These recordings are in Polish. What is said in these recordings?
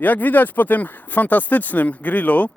Jak widać po tym fantastycznym grillu,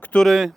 który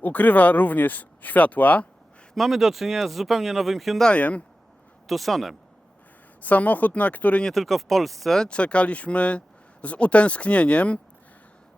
ukrywa również światła, mamy do czynienia z zupełnie nowym Hyundaiem Tucsonem. Samochód, na który nie tylko w Polsce czekaliśmy z utęsknieniem.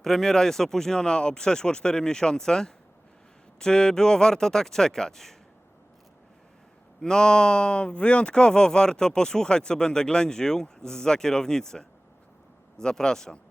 Premiera jest opóźniona o przeszło 4 miesiące. Czy było warto tak czekać? No, wyjątkowo warto posłuchać, co będę ględził z kierownicy. Zapraszam.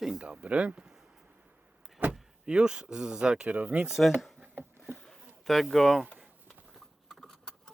Dzień dobry. Już za kierownicy tego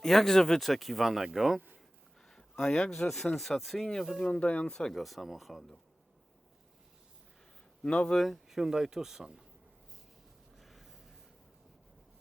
jakże wyczekiwanego, a jakże sensacyjnie wyglądającego samochodu. Nowy Hyundai Tucson.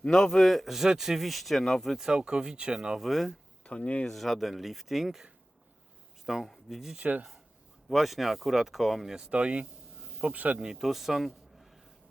Nowy, rzeczywiście nowy, całkowicie nowy. To nie jest żaden lifting. Zresztą widzicie, właśnie akurat koło mnie stoi poprzedni Tucson.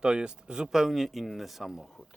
To jest zupełnie inny samochód.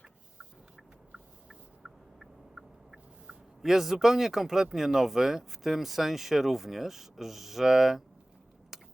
Jest zupełnie kompletnie nowy, w tym sensie również, że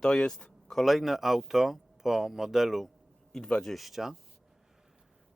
to jest kolejne auto po modelu i20,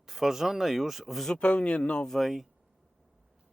tworzone już w zupełnie nowej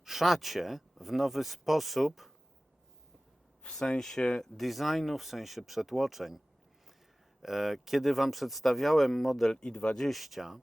szacie, w nowy sposób, w sensie designu, w sensie przetłoczeń. E, Kiedy Wam przedstawiałem model i20,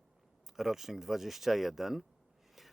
rocznik 21,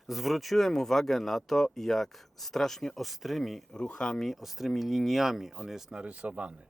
zwróciłem uwagę na to, jak strasznie ostrymi ruchami, ostrymi liniami on jest narysowany.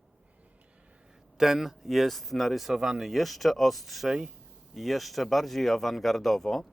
Ten jest narysowany jeszcze ostrzej, jeszcze bardziej awangardowo.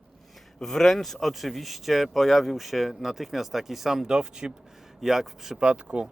Wręcz oczywiście pojawił się natychmiast taki sam dowcip, jak w przypadku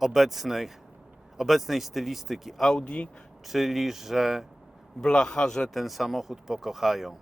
obecnej, obecnej stylistyki Audi, czyli że blacharze ten samochód pokochają.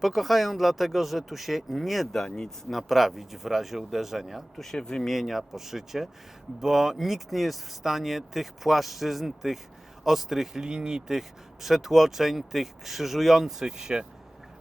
Pokochają dlatego, że tu się nie da nic naprawić w razie uderzenia. Tu się wymienia poszycie, bo nikt nie jest w stanie tych płaszczyzn, tych ostrych linii, tych przetłoczeń, tych krzyżujących się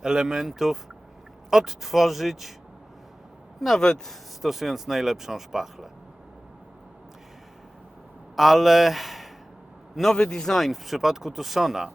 elementów odtworzyć, nawet stosując najlepszą szpachlę. Ale nowy design w przypadku Tucsona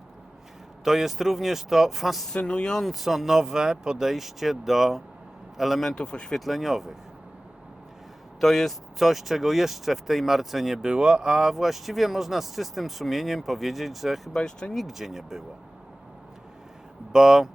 to jest również to fascynująco nowe podejście do elementów oświetleniowych. To jest coś, czego jeszcze w tej marce nie było, a właściwie można z czystym sumieniem powiedzieć, że chyba jeszcze nigdzie nie było. Bo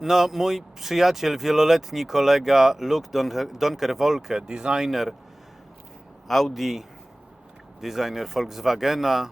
no, mój przyjaciel, wieloletni kolega Luke Don- Donker-Wolke, designer Audi, designer Volkswagena,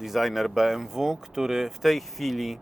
designer BMW, który w tej chwili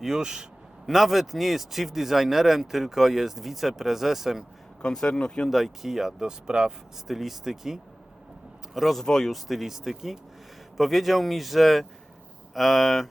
już nawet nie jest chief designerem, tylko jest wiceprezesem koncernu Hyundai Kia do spraw stylistyki, rozwoju stylistyki, powiedział mi, że e,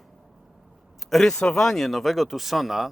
rysowanie nowego Tucsona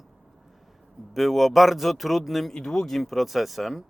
było bardzo trudnym i długim procesem,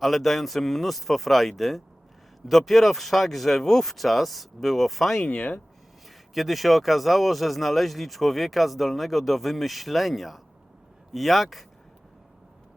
ale dającym mnóstwo frajdy. Dopiero wszakże wówczas było fajnie, kiedy się okazało, że znaleźli człowieka zdolnego do wymyślenia, jak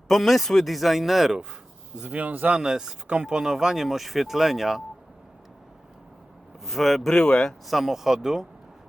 pomysły designerów związane z wkomponowaniem oświetlenia w bryłę samochodu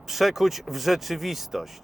przekuć w rzeczywistość.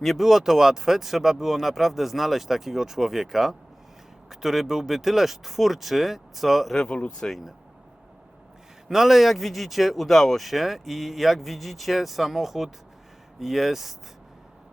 Nie było to łatwe, trzeba było naprawdę znaleźć takiego człowieka, który byłby tyleż twórczy, co rewolucyjny. No ale jak widzicie, udało się i jak widzicie, samochód jest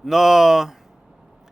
no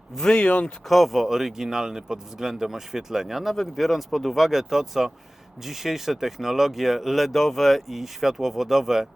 wyjątkowo oryginalny pod względem oświetlenia, nawet biorąc pod uwagę to, co dzisiejsze technologie LEDowe i światłowodowe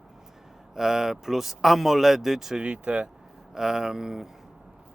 e, plus AMOLEDy, czyli te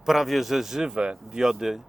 prawie że żywe diody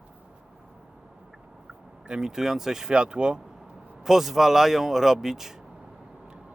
emitujące światło, pozwalają robić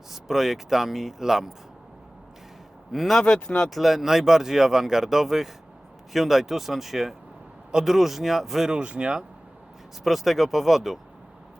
z projektami lamp. Nawet na tle najbardziej awangardowych Hyundai Tucson się odróżnia, wyróżnia z prostego powodu.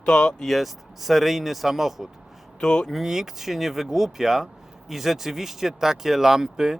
To jest seryjny samochód. Tu nikt się nie wygłupia i rzeczywiście takie lampy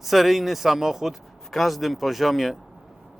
seryjny samochód w każdym poziomie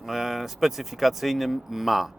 e, specyfikacyjnym ma.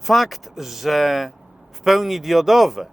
Fakt, że w pełni diodowe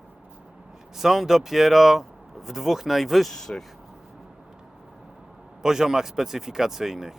są dopiero w dwóch najwyższych poziomach specyfikacyjnych.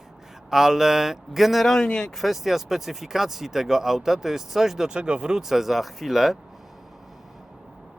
Ale generalnie kwestia specyfikacji tego auta to jest coś, do czego wrócę za chwilę,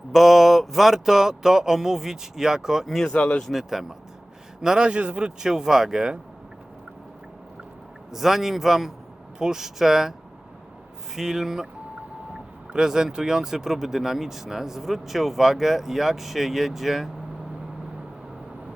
bo warto to omówić jako niezależny temat. Na razie zwróćcie uwagę, zanim Wam puszczę film prezentujący próby dynamiczne, zwróćcie uwagę, jak się jedzie.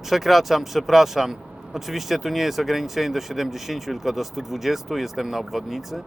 Przekraczam, przepraszam. Oczywiście tu nie jest ograniczenie do 70, tylko do 120. Jestem na obwodnicy.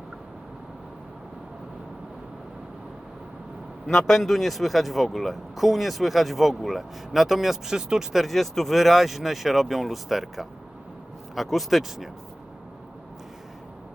Napędu nie słychać w ogóle, kół nie słychać w ogóle. Natomiast przy 140 wyraźne się robią lusterka. Akustycznie.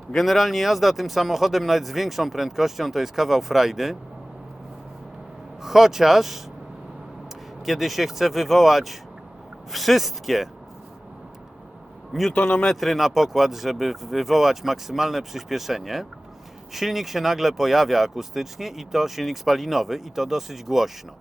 Generalnie jazda tym samochodem nawet z większą prędkością to jest kawał frajdy. Chociaż kiedy się chce wywołać wszystkie newtonometry na pokład, żeby wywołać maksymalne przyspieszenie, silnik się nagle pojawia akustycznie i to silnik spalinowy i to dosyć głośno.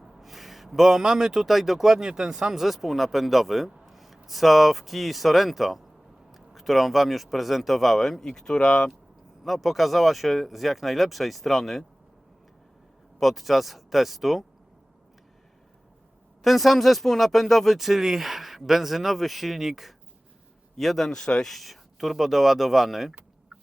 Bo mamy tutaj dokładnie ten sam zespół napędowy, co w Kii Sorento, którą Wam już prezentowałem i która no, pokazała się z jak najlepszej strony podczas testu. Ten sam zespół napędowy, czyli benzynowy silnik 1.6 turbodoładowany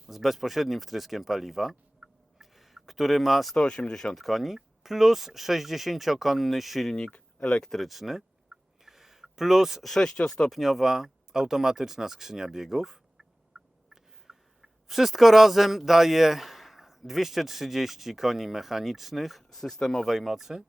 z bezpośrednim wtryskiem paliwa, który ma 180 koni, plus 60-konny silnik elektryczny, plus 6-stopniowa automatyczna skrzynia biegów. Wszystko razem daje 230 koni mechanicznych systemowej mocy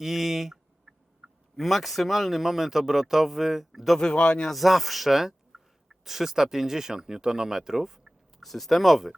i maksymalny moment obrotowy do wywołania zawsze 350 Nm systemowy.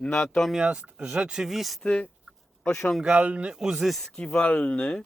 Natomiast rzeczywisty, osiągalny, uzyskiwalny,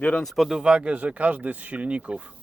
biorąc pod uwagę, że każdy z silników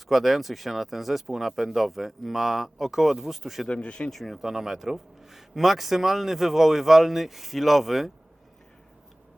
składających się na ten zespół napędowy ma około 270 Nm, maksymalny wywoływalny chwilowy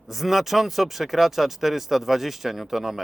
znacząco przekracza 420 Nm.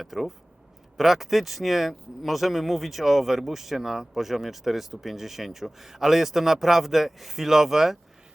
Praktycznie możemy mówić o overbuście na poziomie 450, ale jest to naprawdę chwilowe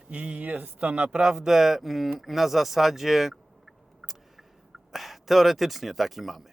i jest to naprawdę mm, na zasadzie teoretycznie taki mamy.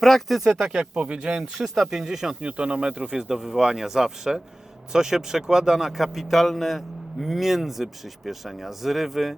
Praktyce, tak jak powiedziałem, 350 Nm jest do wywołania zawsze, co się przekłada na kapitalne międzyprzyspieszenia, zrywy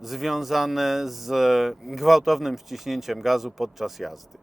związane z gwałtownym wciśnięciem gazu podczas jazdy.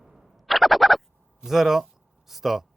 0 100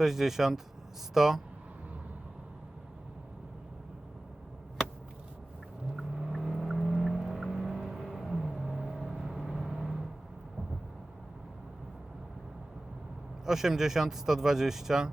60 100 80 120 100 140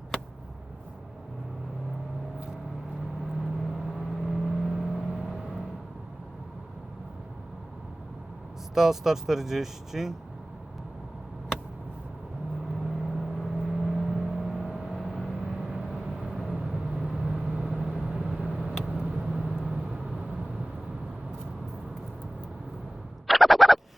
I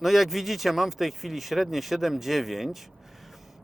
no jak widzicie, mam w tej chwili średnie 7,9.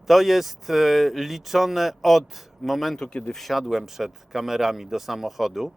To jest e, liczone od momentu, kiedy wsiadłem przed kamerami do samochodu,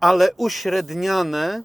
ale uśredniane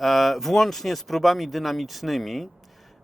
e, włącznie z próbami dynamicznymi,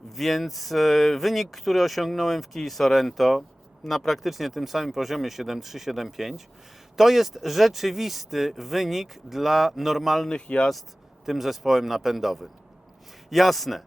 więc e, wynik, który osiągnąłem w Kii Sorento na praktycznie tym samym poziomie 7,3-7,5, to jest rzeczywisty wynik dla normalnych jazd tym zespołem napędowym. Jasne,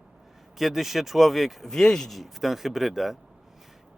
kiedy się człowiek wjeździ w tę hybrydę,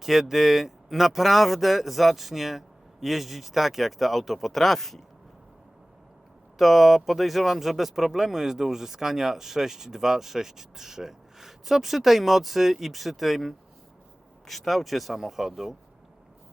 kiedy naprawdę zacznie jeździć tak, jak to auto potrafi, to podejrzewam, że bez problemu jest do uzyskania 6.263. Co przy tej mocy i przy tym kształcie samochodu,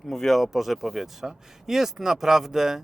mówię o oporze powietrza, jest naprawdę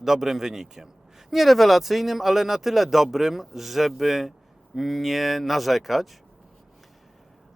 dobrym wynikiem. Nie rewelacyjnym, ale na tyle dobrym, żeby nie narzekać.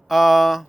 A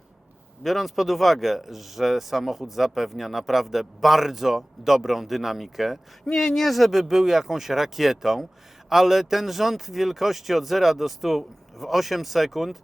biorąc pod uwagę, że samochód zapewnia naprawdę bardzo dobrą dynamikę, nie, nie żeby był jakąś rakietą, ale ten rząd wielkości od 0 do 100 w 8 sekund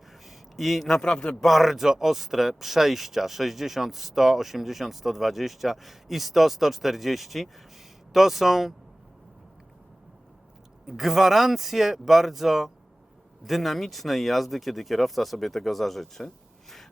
i naprawdę bardzo ostre przejścia 60, 100, 80, 120 i 100, 140 to są gwarancje bardzo dynamicznej jazdy, kiedy kierowca sobie tego zażyczy.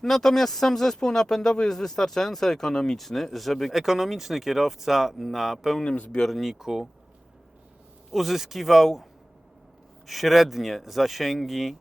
Natomiast sam zespół napędowy jest wystarczająco ekonomiczny, żeby ekonomiczny kierowca na pełnym zbiorniku uzyskiwał średnie zasięgi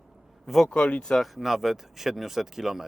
w okolicach nawet 700 km.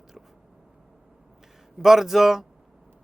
Bardzo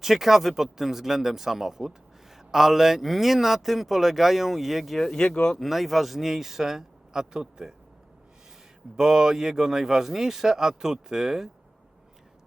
ciekawy pod tym względem samochód, ale nie na tym polegają jego, jego najważniejsze atuty. Bo jego najważniejsze atuty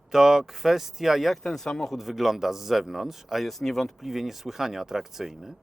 to kwestia, jak ten samochód wygląda z zewnątrz, a jest niewątpliwie niesłychanie atrakcyjny,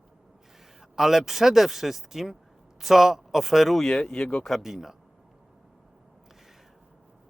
ale przede wszystkim, co oferuje jego kabina.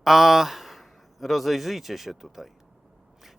A rozejrzyjcie się tutaj.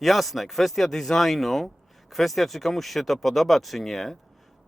Jasne, kwestia designu, kwestia, czy komuś się to podoba, czy nie,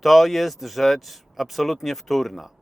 to jest rzecz absolutnie wtórna.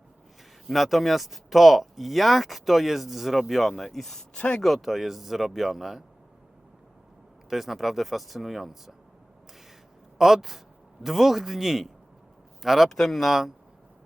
Natomiast to, jak to jest zrobione i z czego to jest zrobione, to jest naprawdę fascynujące. Od dwóch dni, a raptem na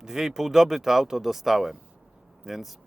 dwie i pół doby to auto dostałem. Więc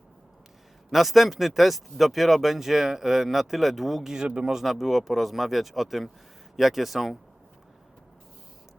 następny test dopiero będzie e, na tyle długi, żeby można było porozmawiać o tym, jakie są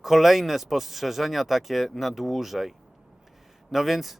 kolejne spostrzeżenia takie na dłużej. No więc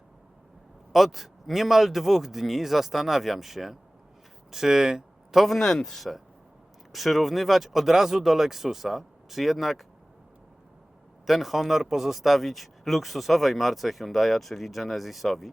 od niemal dwóch dni zastanawiam się, czy to wnętrze przyrównywać od razu do Lexusa, czy jednak ten honor pozostawić luksusowej marce Hyundai'a, czyli Genesisowi.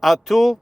A tu,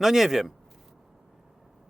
no nie wiem,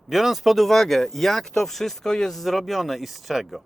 biorąc pod uwagę, jak to wszystko jest zrobione i z czego,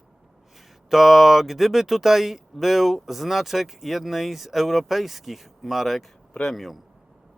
to gdyby tutaj był znaczek jednej z europejskich marek premium,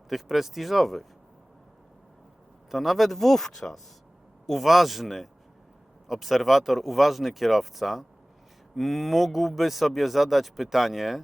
tych prestiżowych, to nawet wówczas uważny obserwator, uważny kierowca mógłby sobie zadać pytanie,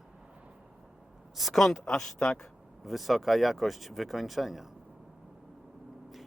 skąd aż tak wysoka jakość wykończenia.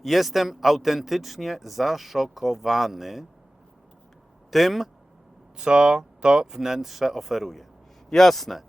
Jestem autentycznie zaszokowany tym, co to wnętrze oferuje. Jasne,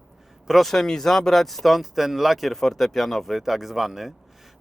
proszę mi zabrać stąd ten lakier fortepianowy, tak zwany.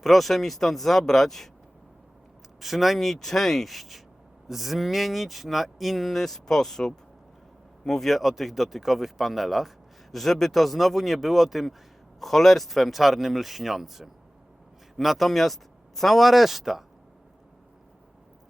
Proszę mi stąd zabrać przynajmniej część zmienić na inny sposób. Mówię o tych dotykowych panelach, żeby to znowu nie było tym cholerstwem czarnym lśniącym. Natomiast cała reszta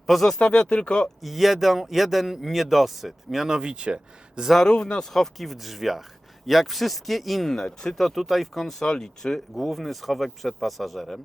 pozostawia tylko jeden, jeden niedosyt, mianowicie zarówno schowki w drzwiach, jak wszystkie inne, czy to tutaj w konsoli, czy główny schowek przed pasażerem,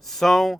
są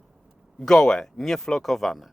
gołe, nieflokowane.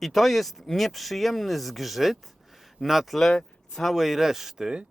I to jest nieprzyjemny zgrzyt na tle całej reszty,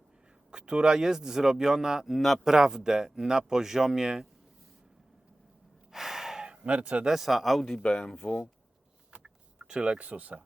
która jest zrobiona naprawdę na poziomie Mercedesa, Audi, BMW czy Lexusa.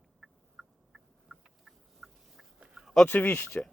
Oczywiście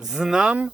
znam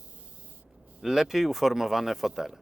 lepiej uformowane fotele.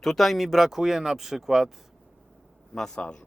Tutaj mi brakuje na przykład masażu.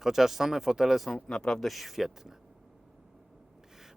Chociaż same fotele są naprawdę świetne.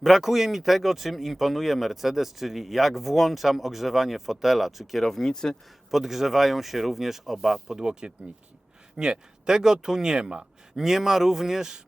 Brakuje mi tego, czym imponuje Mercedes, czyli jak włączam ogrzewanie fotela czy kierownicy, podgrzewają się również oba podłokietniki. Nie, tego tu nie ma. Nie ma również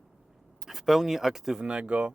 w pełni aktywnego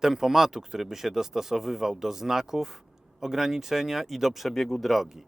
tempomatu, który by się dostosowywał do znaków ograniczenia i do przebiegu drogi.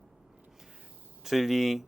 Czyli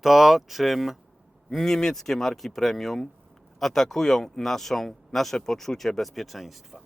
to, czym niemieckie marki premium atakują naszą, nasze poczucie bezpieczeństwa.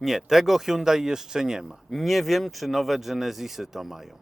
Nie, tego Hyundai jeszcze nie ma. Nie wiem, czy nowe Genesisy to mają.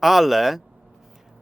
Ale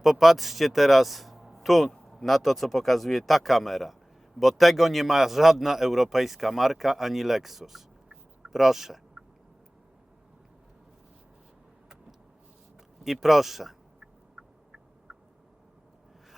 popatrzcie teraz tu na to, co pokazuje ta kamera, bo tego nie ma żadna europejska marka ani Lexus. Proszę. I proszę.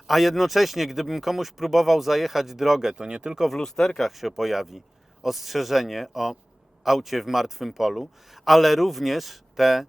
A jednocześnie, gdybym komuś próbował zajechać drogę, to nie tylko w lusterkach się pojawi ostrzeżenie o aucie w martwym polu, ale również te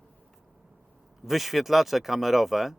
wyświetlacze kamerowe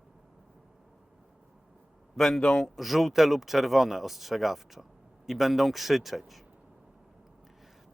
będą żółte lub czerwone ostrzegawczo i będą krzyczeć.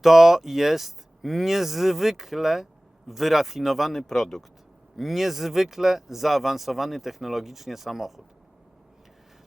To jest niezwykle wyrafinowany produkt, niezwykle zaawansowany technologicznie samochód.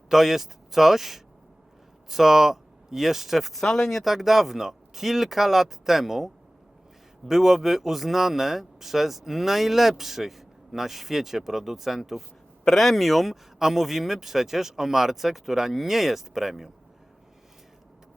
To jest coś, co jeszcze wcale nie tak dawno, kilka lat temu, byłoby uznane przez najlepszych na świecie producentów premium, a mówimy przecież o marce, która nie jest premium.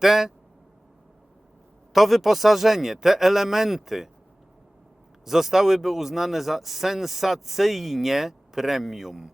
Te, to wyposażenie, te elementy zostałyby uznane za sensacyjnie premium.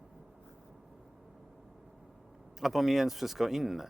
A pomijając wszystko inne,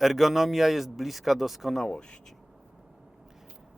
ergonomia jest bliska doskonałości.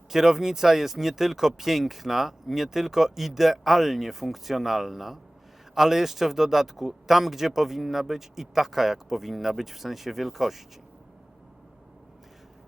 Kierownica jest nie tylko piękna, nie tylko idealnie funkcjonalna, ale jeszcze w dodatku tam, gdzie powinna być i taka, jak powinna być w sensie wielkości.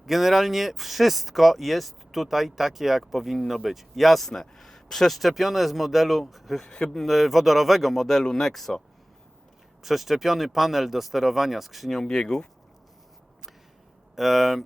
Generalnie wszystko jest tutaj takie, jak powinno być. Jasne, przeszczepione z modelu wodorowego modelu Nexo, przeszczepiony panel do sterowania skrzynią biegów, e,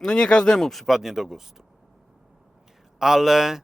no nie każdemu przypadnie do gustu. Ale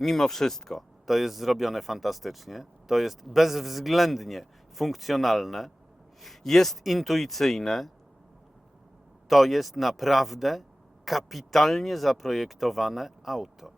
mimo wszystko to jest zrobione fantastycznie, to jest bezwzględnie funkcjonalne, jest intuicyjne, to jest naprawdę kapitalnie zaprojektowane auto.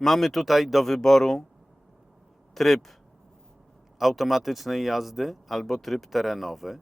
Mamy tutaj do wyboru tryb automatycznej jazdy albo tryb terenowy.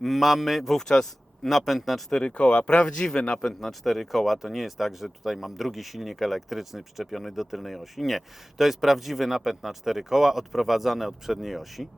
Mamy wówczas napęd na cztery koła, prawdziwy napęd na cztery koła. To nie jest tak, że tutaj mam drugi silnik elektryczny przyczepiony do tylnej osi. Nie, to jest prawdziwy napęd na cztery koła, odprowadzany od przedniej osi.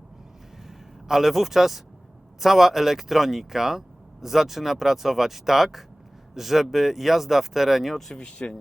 Ale wówczas cała elektronika zaczyna pracować tak, żeby jazda w terenie, oczywiście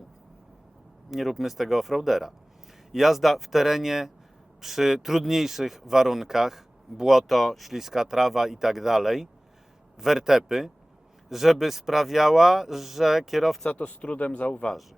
nie róbmy z tego offroadera, jazda w terenie przy trudniejszych warunkach, błoto, śliska trawa i tak dalej, wertepy, żeby sprawiała, że kierowca to z trudem zauważy.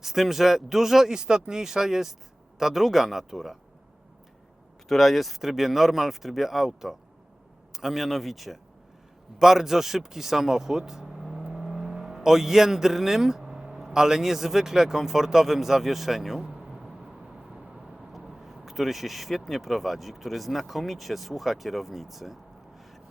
Z tym, że dużo istotniejsza jest ta druga natura, która jest w trybie normal, w trybie auto, a mianowicie bardzo szybki samochód o jędrnym, ale niezwykle komfortowym zawieszeniu, który się świetnie prowadzi, który znakomicie słucha kierownicy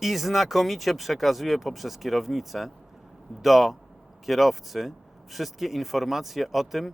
i znakomicie przekazuje poprzez kierownicę do kierowcy wszystkie informacje o tym,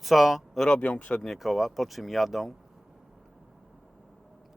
co robią przednie koła, po czym jadą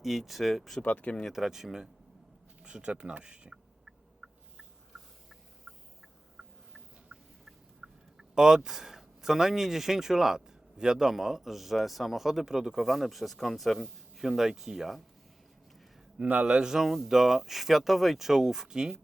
i czy przypadkiem nie tracimy przyczepności. Od co najmniej 10 lat wiadomo, że samochody produkowane przez koncern Hyundai Kia należą do światowej czołówki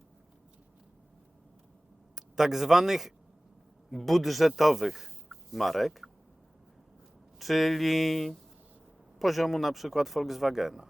tak zwanych budżetowych marek, czyli poziomu na przykład Volkswagena.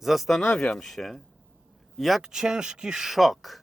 Zastanawiam się, jak ciężki szok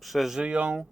przeżyją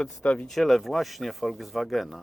przedstawiciele właśnie Volkswagena,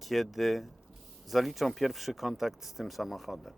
kiedy zaliczą pierwszy kontakt z tym samochodem.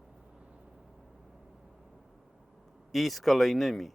I z kolejnymi.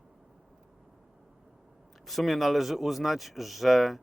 W sumie należy uznać, że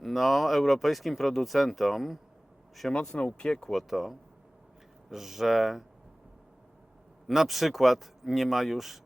no, europejskim producentom się mocno upiekło to, że na przykład nie ma już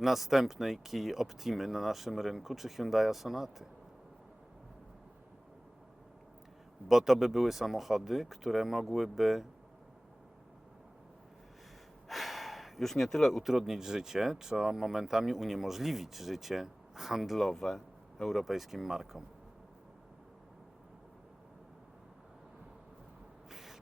następnej Kii Optimy na naszym rynku, czy Hyundai Sonaty. Bo to by były samochody, które mogłyby już nie tyle utrudnić życie, co momentami uniemożliwić życie handlowe europejskim markom.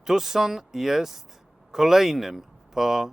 Tucson jest kolejnym po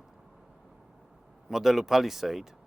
modelu Palisade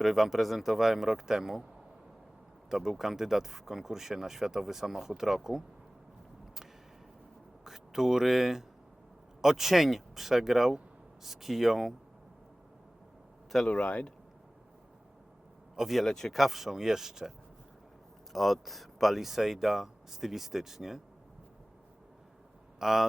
który Wam prezentowałem rok temu. To był kandydat w konkursie na Światowy Samochód Roku. który o cień przegrał z Kiją Telluride. O wiele ciekawszą jeszcze od Palisade'a stylistycznie, a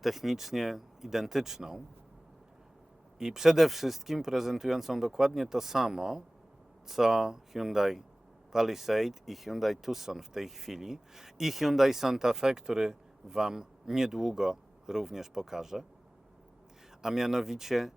technicznie identyczną i przede wszystkim prezentującą dokładnie to samo, co Hyundai Palisade i Hyundai Tucson w tej chwili i Hyundai Santa Fe, który Wam niedługo również pokażę, a mianowicie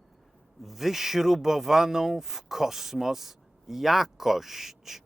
wyśrubowaną w kosmos jakość,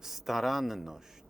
staranność.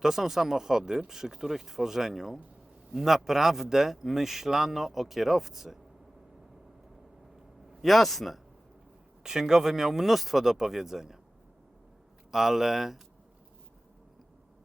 To są samochody, przy których tworzeniu naprawdę myślano o kierowcy. Jasne, księgowy miał mnóstwo do powiedzenia, ale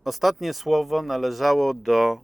ostatnie słowo należało do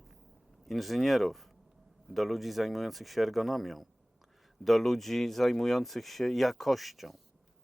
inżynierów, do ludzi zajmujących się ergonomią, do ludzi zajmujących się jakością,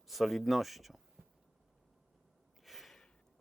solidnością.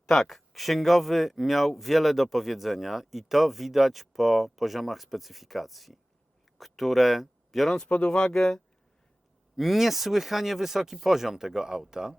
Tak, księgowy miał wiele do powiedzenia i to widać po poziomach specyfikacji, które biorąc pod uwagę niesłychanie wysoki poziom tego auta,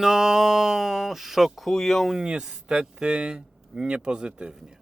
no szokują niestety niepozytywnie.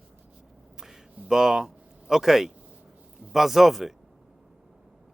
Bo okej, bazowy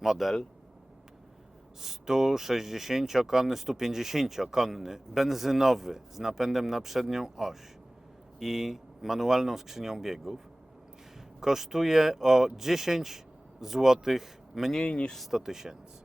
model 160-konny, 150-konny, benzynowy z napędem na przednią oś i manualną skrzynią biegów kosztuje o 10 zł mniej niż 100 tysięcy.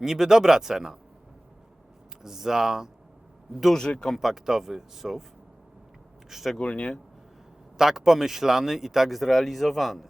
Niby dobra cena za duży, kompaktowy SUV, szczególnie tak pomyślany i tak zrealizowany.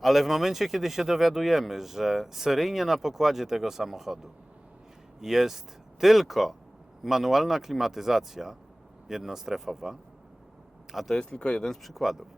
Ale w momencie, kiedy się dowiadujemy, że seryjnie na pokładzie tego samochodu jest tylko manualna klimatyzacja jednostrefowa, a to jest tylko jeden z przykładów,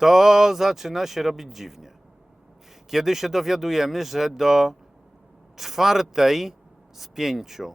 to zaczyna się robić dziwnie. Kiedy się dowiadujemy, że do czwartej z pięciu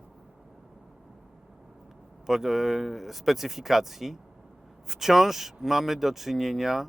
e, specyfikacji wciąż mamy do czynienia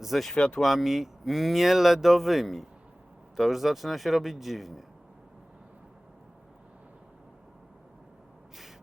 ze światłami nieledowymi. To już zaczyna się robić dziwnie.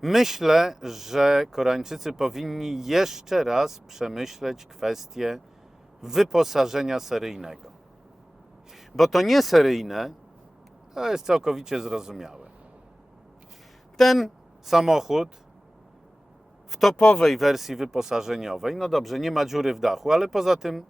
Myślę, że Koreańczycy powinni jeszcze raz przemyśleć kwestię wyposażenia seryjnego. Bo to nie seryjne, to jest całkowicie zrozumiałe. Ten samochód w topowej wersji wyposażeniowej, no dobrze, nie ma dziury w dachu, ale poza tym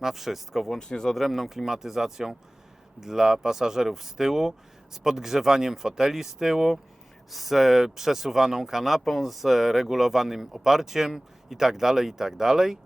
ma wszystko, włącznie z odrębną klimatyzacją dla pasażerów z tyłu, z podgrzewaniem foteli z tyłu, z przesuwaną kanapą, z regulowanym oparciem i tak dalej, i tak dalej.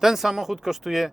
Ten samochód kosztuje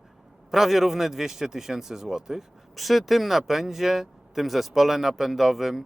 prawie równe 200 tysięcy złotych. Przy tym napędzie, tym zespole napędowym,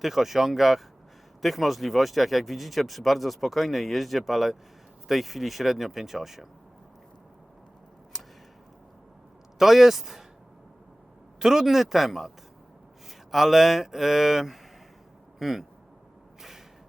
tych osiągach, tych możliwościach, jak widzicie, przy bardzo spokojnej jeździe palę w tej chwili średnio 5,8. To jest trudny temat, ale e, hmm,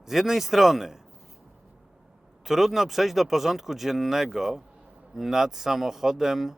z jednej strony trudno przejść do porządku dziennego nad samochodem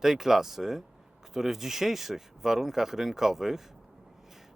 tej klasy, który w dzisiejszych warunkach rynkowych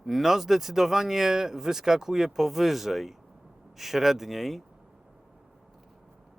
no zdecydowanie wyskakuje powyżej średniej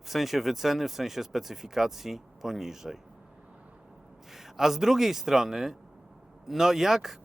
w sensie wyceny, w sensie specyfikacji poniżej. A z drugiej strony, no jak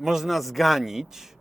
można zganić,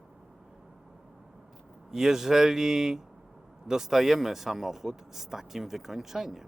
jeżeli dostajemy samochód z takim wykończeniem?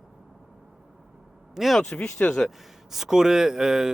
Nie, oczywiście, że skóry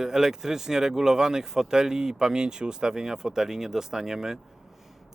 e, elektrycznie regulowanych foteli i pamięci ustawienia foteli nie dostaniemy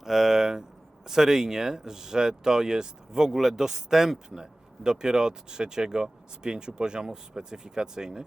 e, seryjnie, że to jest w ogóle dostępne dopiero od trzeciego z pięciu poziomów specyfikacyjnych,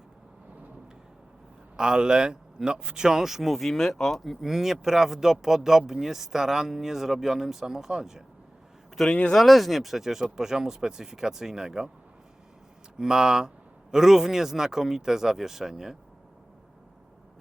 ale no, wciąż mówimy o nieprawdopodobnie starannie zrobionym samochodzie, który niezależnie przecież od poziomu specyfikacyjnego ma równie znakomite zawieszenie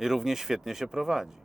i równie świetnie się prowadzi.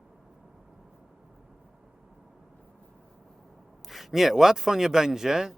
Nie, łatwo nie będzie,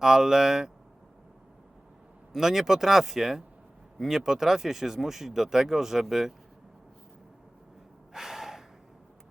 ale no nie potrafię nie potrafię się zmusić do tego, żeby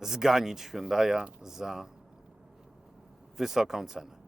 zganić Hyundai'a za wysoką cenę.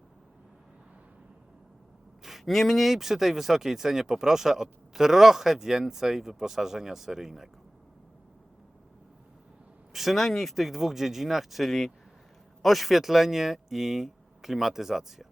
Niemniej przy tej wysokiej cenie poproszę o trochę więcej wyposażenia seryjnego. Przynajmniej w tych dwóch dziedzinach, czyli oświetlenie i klimatyzacja.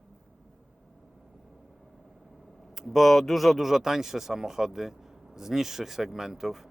Bo dużo, dużo tańsze samochody z niższych segmentów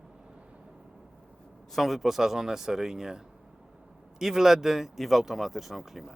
są wyposażone seryjnie i w LEDy, i w automatyczną klimę.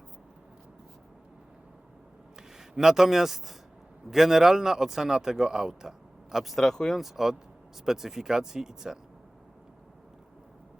Natomiast generalna ocena tego auta, abstrahując od specyfikacji i cen,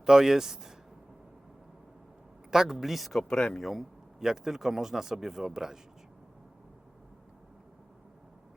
to jest tak blisko premium, jak tylko można sobie wyobrazić.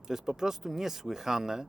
To jest po prostu niesłychane,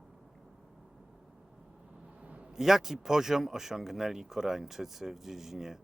jaki poziom osiągnęli Koreańczycy w dziedzinie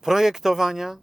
projektowania,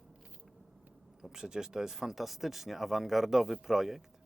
bo przecież to jest fantastycznie awangardowy projekt,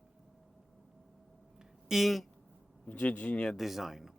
i w dziedzinie designu,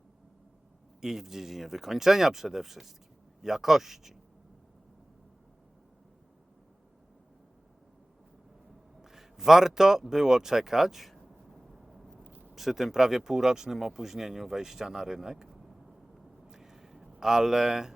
i w dziedzinie wykończenia przede wszystkim, jakości. Warto było czekać przy tym prawie półrocznym opóźnieniu wejścia na rynek, ale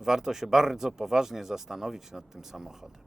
warto się bardzo poważnie zastanowić nad tym samochodem.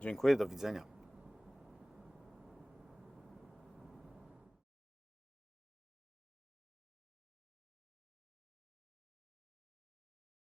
Dziękuję, do widzenia.